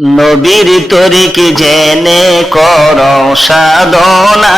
নবীর তরিক জেনে কর সাধনা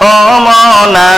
অমনা মনা।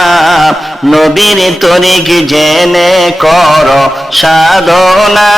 নবীর তরিক জেনে কর সাধনা।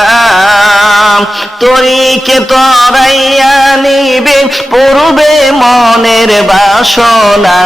তরিকে তরাইয়া নিবে পূর্বে মনের বাসনা।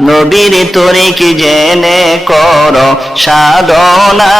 নবীর তরিক জেনে কর সাধনা।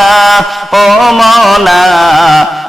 ও মনা,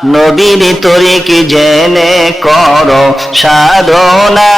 নবীর তরিক জেনে কর সাধনা।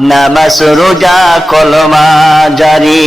নামাজ, রোজা, কলমা জারি,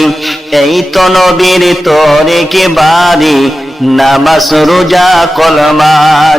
এই তো নবীর তরিক বাড়ি। নামাজ, রোজা, কলমা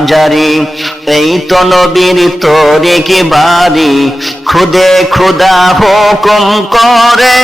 জারি এই তো নবীর তরিক বাড়ি। খুদে খুদা হুকুম করে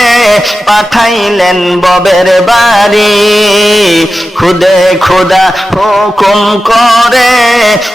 পাঠাইলেন ববের বাড়ি। খুদে খুদা হুকুম করে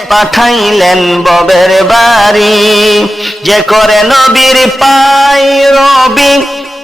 পাঠাইলেন ববের বাড়ি। যে করে নবীর পাই রবি,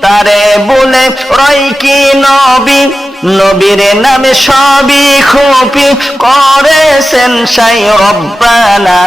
তারে বলে রয় কি নবী? নবীর নামে সবই খুপি করেছেন সাই রব্বানা।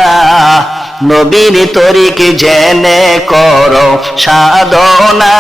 নবীর তরিক জেনে করো সাধনা,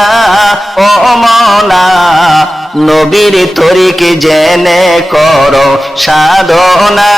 ও মনা। নবীর তরিক জেনে করো সাধনা।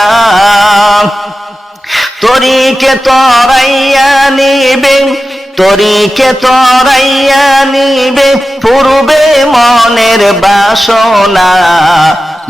তরিকে তরাইয়া নিবে তরিকে তরাইয়া নিবে পূর্বে মনের বাসনা।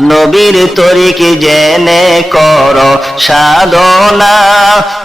নবীর তরিকে জেনে কর সাধনা,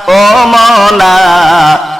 ও মনা।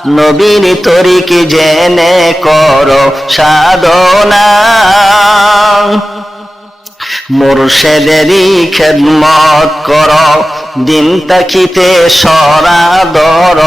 নবীর তরিকে জেনে কর সাধনা। মুর্শেদেরই খেদমত কর, দিন তাকিতে সরাদর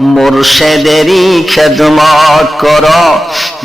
মুর্শেদেরই খেদমত কর।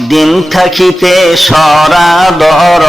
দিন থাকিতে সরাদর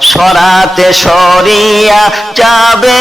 সরাতে সরিয়া যাবে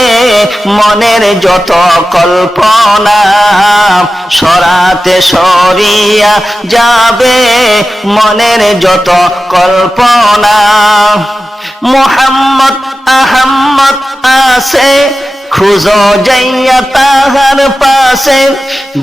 মনের যত কল্পনা। সরাতে সরিয়া যাবে মনের যত কল্পনা। মোহাম্মদ, আহম্মদ আছে খুঁজো যাইয়া তাহার পাশে,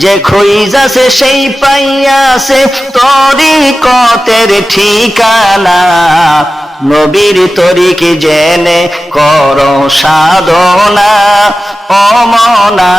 যে খুঁজাছে সেই পাইয়াছে তরি কতের ঠিকানা। নবীর তরিক জেনে কর সাধনা অমনা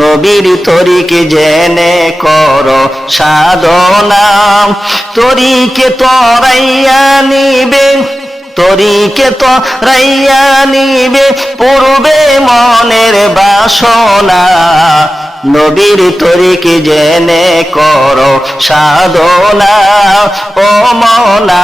নবীর তরিক জেনে কর সাধনা। তরিকে তরাইয়া নিবে তরিকে তো রাইয়া নিবে পূর্বে মনের বাসনা। নবীর তরিকে জেনে কর সাধনা ও মনা।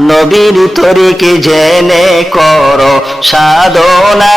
নবীর তরিকে জেনে কর সাধনা।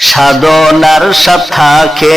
সাধনার সাথাকে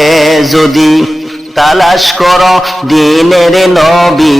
যদি তালাশ কর দিনের নবী,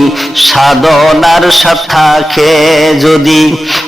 সাধনার সাথাকে যদি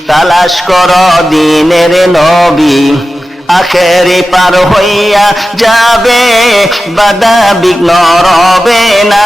তালাশ কর দিনের নবী, আখেরি পার হইয়া যাবে বাধা বিঘ্ন রবে না।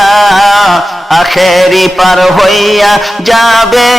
আখেরি পার হইয়া যাবে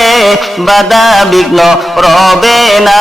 বাধা বিঘ্ন রবে না।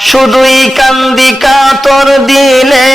শুধুই কান্দি কাতর দিলে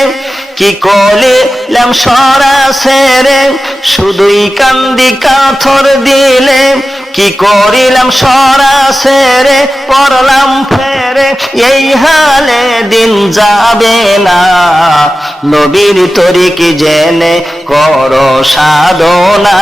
কি কলিলাম সরা সেরে, শুধুই কান্দি কাথর দিলে। কি করিলাম সরা সেরে, পড়লাম ফেরে, এই হালে দিন যাবে না। নবীর তরি কি জেনে কর সাধনা,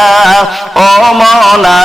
ও মনা।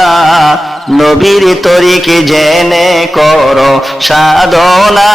নবীর তরিক জেনে কর সাধনা,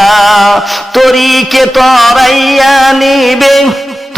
তরিকে তরাইয়া নিবে।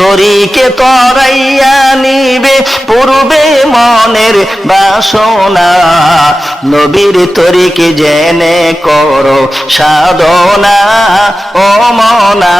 তরিকে তরাইয়া নিবে পূর্বে মনের বাসনা। নবীর তরিকে জেনে করো সাধনা ও মনা।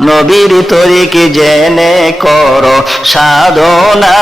নবীর তরিকে জেনে করো সাধনা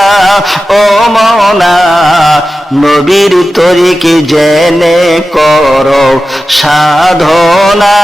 ও মনা। নবীর তরিকে জেনে করো সাধনা।